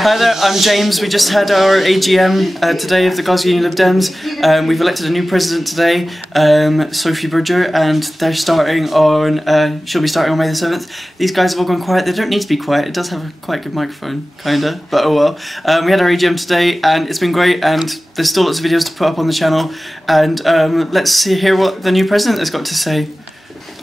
Hi there, I'm James. We just had our AGM uh, today of the Glasgow Uni Lib Dems. Um, we've elected a new president today, um, Sophie Bridger, and they're starting on. Uh, she'll be starting on May the seventh. These guys have all gone quiet. They don't need to be quiet. It does have a quite good microphone, kinda, but oh well. Um, we had our AGM today, and it's been great. And there's still lots of videos to put up on the channel. And um, let's see hear what the new president has got to say.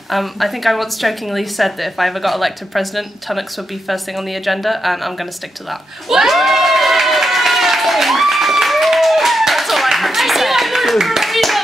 Um, I think I once jokingly said that if I ever got elected president, Tunnocks would be first thing on the agenda, and I'm going to stick to that. That's all I have to say.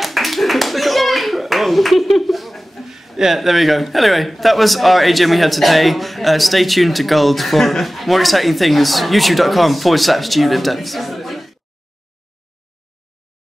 Yeah, there we go. Anyway, that was our AGM we had today. Uh, stay tuned to GULD for more exciting things. YouTube.com forward slash GLibDems.